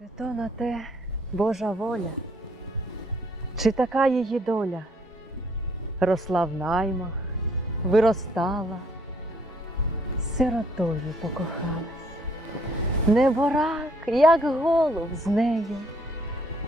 Чи то на те Божа воля, чи така її доля? Росла в наймах, виростала, сиротою покохалась, неборак, як голуб з нею,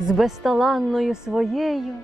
з безталанною своєю,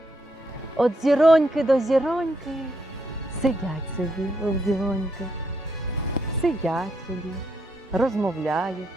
от зіроньки до зіроньки сидять собі обдівоньки, сидять собі, розмовляють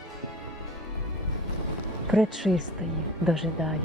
пречистої дожидають.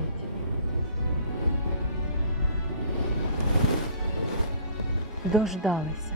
Дождалися.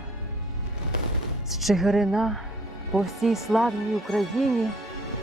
З Чигирина по всій славній Україні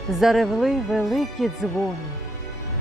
заревли великі дзвони,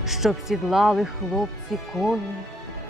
щоб сідлали хлопці коні,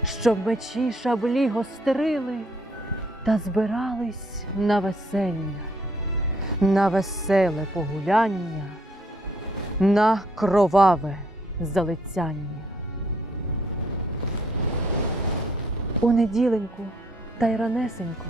щоб мечі шаблі гострили та збирались на веселья, на веселе погуляння на кроваве залицяння. У неділеньку та й ранесенько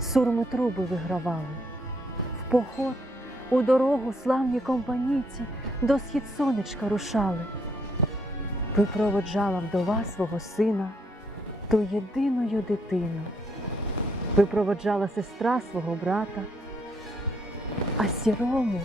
сурми труби вигравали. В поход у дорогу славні компанійці до схід сонечка рушали. Випроводжала вдова свого сина, ту єдиною дитину. Випроводжала сестра свого брата, а сірому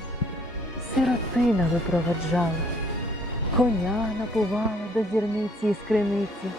сиротина випроводжала, коня напувала до зірниці і скриниці,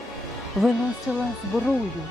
виносила збрую,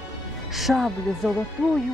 шаблю золотую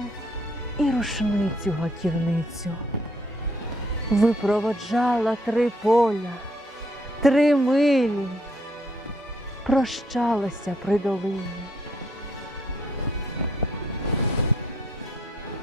і рушницю гатівницю. Випроводжала три поля, три милі, прощалася при долині.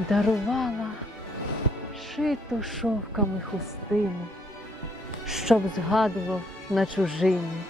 Дарувала шиту шовками хустину щоб згадував на чужині.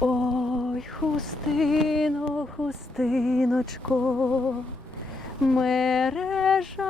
Ой, хустино, хустиночко, мережа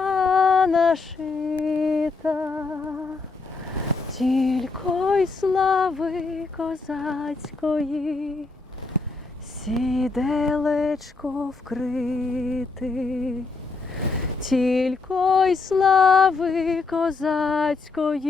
нашита, тільки й слави козацької, сіделечко вкрити тільки й слави козацької,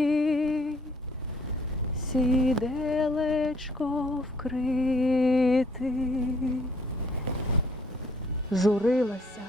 сіделечко вкрити. Журилася,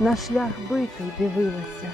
на шлях битий дивилася,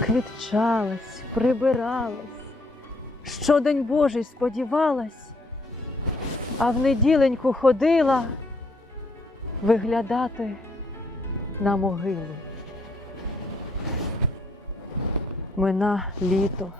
квітчалась, прибиралась, щодень Божий сподівалась, а в неділеньку ходила виглядати на могилу. Мина літо,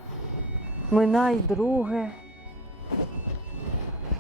мина й друге,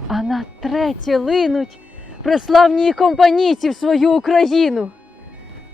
а на третє линуть преславні компанійці в свою Україну.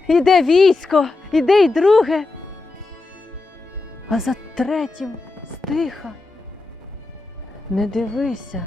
Іде військо, іде й друге, а за третім стиха. Не дивися,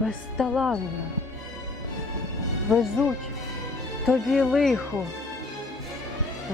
безталанна, везуть тобі лихо,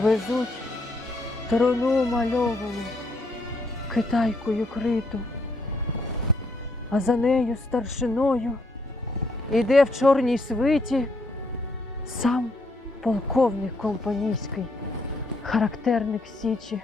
везуть трону мальовану, китайкою криту, а за нею старшиною іде в чорній свиті сам полковник компанійський, характерник Січі.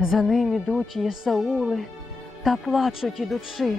За ним ідуть Єсаули та плачуть ідучи,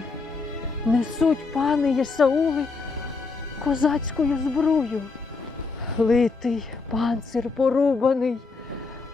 несуть пани Єсаули козацькою збрую. Литий панцир порубаний,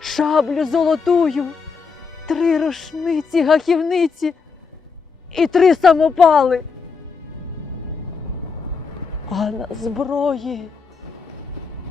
шаблю золотую, три рушниці, гахівниці і три самопали. А на зброї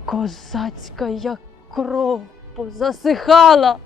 козацька, як кров позасихала.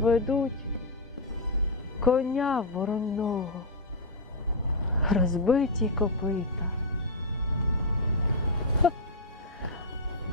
Ведуть коня вороного розбиті копита.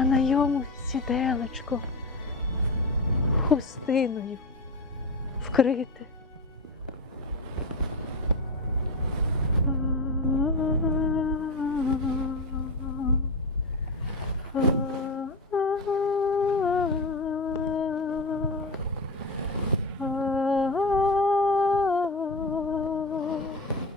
А на йому сіделечко хустиною вкрите.